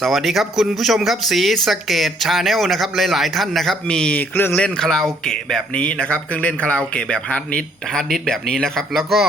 สวัสดีครับคุณผู้ชมครับสีสเกตชาแนลนะครับหลายๆท่านนะครับมีเครื่องเล่นคาราโอเกะแบบนี้นะครับเครื่องเล่นคาราโอเกะแบบฮาร์ดนิดฮาร์ดนิดแบบนี้นะครับแล้วก็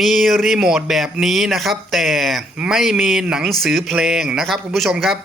มีรีโมทแบบนี้นะครับ แต่ไม่มีหนังสือเพลงนะครับคุณผู้ชมครับ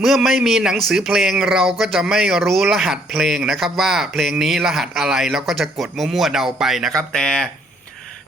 เมื่อไม่มีหนังสือเพลงเราก็จะไม่รู้รหัสเพลงนะครับ ว่าเพลงนี้รหัสอะไรเราก็จะกดมั่วๆเดาไปนะครับ แต่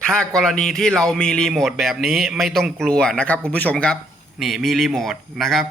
ถ้ากรณีที่เรามีรีโมทแบบนี้ไม่ต้องกลัวนะครับคุณผู้ชมครับ นี่มีรีโมทนะครับ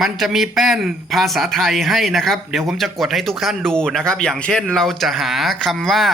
มันจะมีแป้นภาษาไทยให้นะครับ เดี๋ยวผมจะกดให้ทุกท่านดูนะครับ อย่างเช่นเราจะหาคำว่า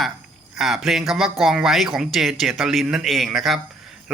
อ่าเพลงคำว่ากองไว้ของเจเจตลินนั่นเองนะครับ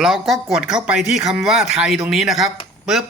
เราก็กดเข้าไปที่คำว่าไทยตรงนี้นะครับปุ๊บ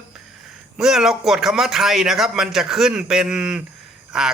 เมื่อเรากดคำว่าไทยนะครับ มันจะขึ้นเป็น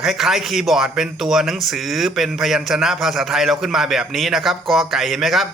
คล้ายๆคีย์บอร์ด เป็นตัวหนังสือเป็นพยัญชนะภาษาไทยเราขึ้นมาแบบนี้นะครับกอไก่เห็นไหมครับ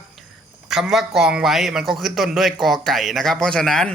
คำว่ากองไว้มันก็ขึ้นต้นด้วยกอไก่นะครับ เพราะฉะนั้น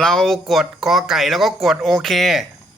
เรากดกอไก่แล้วก็กดโอเค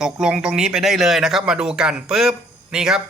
ตกลงตรงนี้ไปได้เลยนะครับ มาดูกันปุ๊บนี่ครับ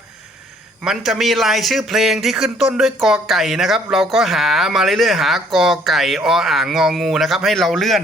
มันจะมีรายชื่อเพลงที่ขึ้นต้นด้วยกอไก่นะครับ เราก็หามาเรื่อยๆหากอไก่ออ่างงองูนะครับ ให้เราเลื่อน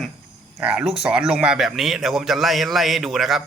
อ่าลูกศรลงมาแบบนี้เดี๋ยวผมจะไล่ไล่ให้ดูนะครับ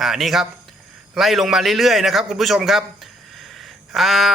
อ่านี่ครับ ไล่ลงมาเรื่อยๆนะครับ คุณผู้ชมครับ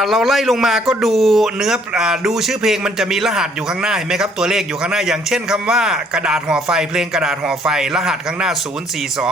เราไล่ลงมาก็ดูเนื้ออดูชื่อเพลงมันจะมีรหัสอยู่ข้างหน้าเห็นไหมครับตัวเลขอยู่ข้างหน้าอย่างเช่นคำว่ากระดาษห่อไฟเพลงกระดาษห่อไฟ รหัสข้างหน้า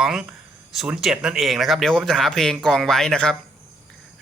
042 07 นั่นเองนะครับ เดี๋ยวผมจะหาเพลงกองไว้นะครับ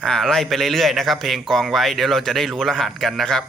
อ่าไล่ไปเรื่อยๆนะครับ เพลงกองไว้เดี๋ยวเราจะได้รู้รหัสกันนะครับ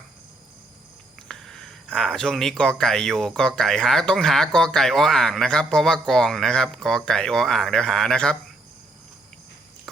อ่าช่วงนี้กอไก่อยู่กอไก่หาต้องหากอไก่ออ่างนะครับ เพราะว่ากองนะครับกอไก่ออ่างเดี๋ยวหานะครับ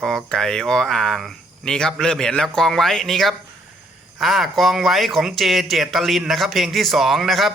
กอไก่ออ่าง นี่ครับเริ่มเห็นแล้วกองไว้นี่ครับอ่ากองไว้ของเจเจตลินนะครับ เพลงที่สองนะครับ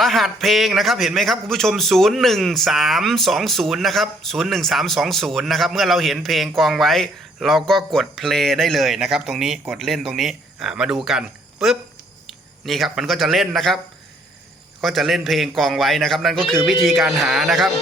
รหัสเพลงนะครับเห็นไหมครับคุณผู้ชม 01320 นะครับ 01320 นะครับ เมื่อเราเห็นเพลงกองไว้ เราก็กดเพลย์ได้เลยนะครับ ตรงนี้กดเล่นตรงนี้อ่ามาดูกันปุ๊บนี่ครับมันก็จะเล่นนะครับ ก็จะเล่นเพลงกองไว้นะครับ นั่นก็คือวิธีการหานะครับ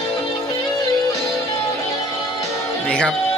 นี่ครับ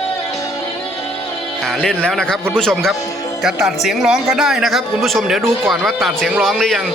อ่าเล่นแล้วนะครับคุณผู้ชมครับ จะตัดเสียงร้องก็ได้นะครับ คุณผู้ชมเดี๋ยวดูก่อนว่าตัดเสียงร้องหรือยัง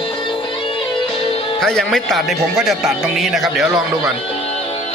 ถ้ายังไม่ตัดเนี่ยวผมก็จะตัดตรงนี้นะครับ เดี๋ยวลองดูก่อน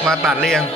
มาตัดหรือยัง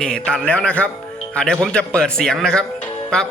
นี่ตัดแล้วนะครับอ่าเดี๋ยวผมจะเปิดเสียงนะครับปั๊บ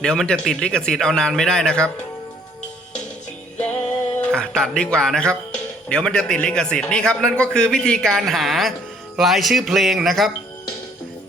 เดี๋ยวมันจะติดลิขสิทธิ์เอานานไม่ได้นะครับอะตัดดีกว่านะครับ ดี๋ยวมันจะติดลิขสิทธิ์นี่ครับนั่นก็คือวิธีการหารายชื่อเพลงนะครับ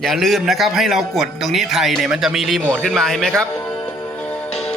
อย่าลืมนะครับให้เรากดตรงนี้ไทยเนี่ยมันจะมีรีโมทขึ้นมาเห็นไหมครับ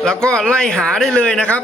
แล้วก็ไล่หาได้เลยนะครับ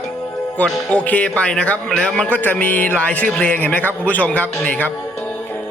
กดโอเคไปนะครับ แล้วมันก็จะมีลายชื่อเพลงเห็นไหมครับคุณผู้ชมครับนี่ครับ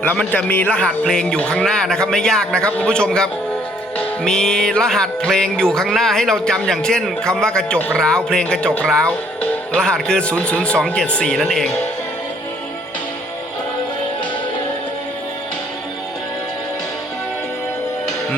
แล้วมันจะมีรหัสเพลงอยู่ข้างหน้านะครับ ไม่ยากนะครับคุณผู้ชมครับ มีรหัสเพลงอยู่ข้างหน้าให้เราจำอย่างเช่นคำว่ากระจกร้าวเพลงกระจกร้าวรหัสคือ 00274 นั่นเอง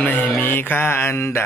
ไม่มีค่าอันใด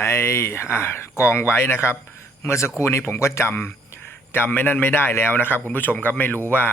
อะกองไว้นะครับ เมื่อสักครู่นี้ผมก็จำจำไม่นั่นไม่ได้แล้วนะครับ คุณผู้ชมครับไม่รู้ว่า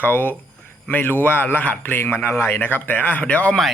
เขาไม่รู้ว่ารหัสเพลงมันอะไรนะครับ แต่อะเดี๋ยวเอาใหม่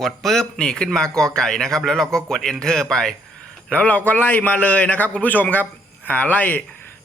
กดปุ๊บนี่ขึ้นมากอไก่นะครับ แล้วเราก็กด enter ไป แล้วเราก็ไล่มาเลยนะครับ คุณผู้ชมครับ หาไล่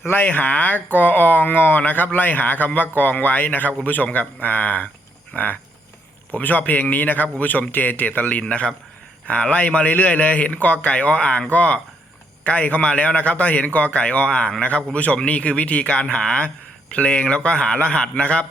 ไล่หากอองอนะครับ ไล่หาคำว่ากองไว้นะครับ คุณผู้ชมครับอ่าอ่าผมชอบเพลงนี้นะครับ คุณผู้ชมเจเจตลินนะครับ อ่าไล่มาเรื่อยๆเลย เห็นกอไก่ออ่างก็ใกล้เข้ามาแล้วนะครับ ถ้าเห็นกอไก่ออ่างนะครับ คุณผู้ชมนี่คือวิธีการหาเพลงแล้วก็หารหัสนะครับ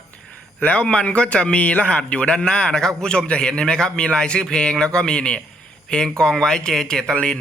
แล้วมันก็จะมีรหัสอยู่ด้านหน้านะครับคุณผู้ชมจะเห็นเห็นไหมครับ มีรายชื่อเพลงแล้วก็มีนี่เพลงกองไว้เจเจตลิน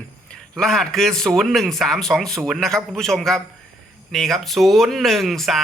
รหัสคือ 01320 นะครับคุณผู้ชมครับนี่ครับ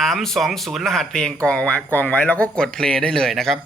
01320 รหัสเพลงกองไว้กองไว้เราก็กดเพลย์ได้เลยนะครับ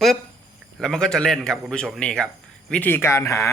ปุ๊บแล้วมันก็จะเล่นครับคุณผู้ชมนี่ครับ วิธีการหา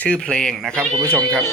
ชื่อเพลงนะครับคุณผู้ชมครับ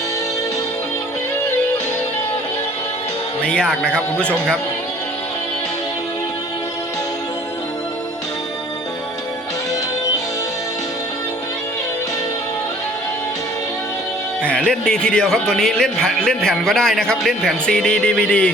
ไม่ยากนะครับคุณผู้ชมครับ เล่นดีทีเดียวครับตัวนี้เล่นแผ่นเล่นแผ่นก็ได้นะครับ เล่นแผ่นซีดีดีวีดี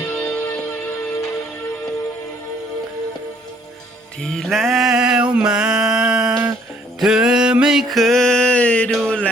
ที่แล้วมาเธอ ไม่เคยดูแล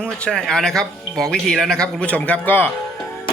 หัวใจอ่านะครับ บอกวิธีแล้วนะครับ คุณผู้ชมครับก็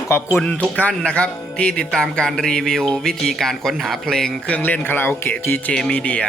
ขอบคุณทุกท่านนะครับ ที่ติดตามการรีวิว วิธีการค้นหาเพลงเครื่องเล่นคาราโอเกะ TJ Media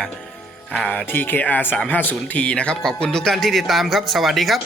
อ่า TKR 350T นะครับ ขอบคุณทุกท่านที่ติดตามครับ สวัสดีครับ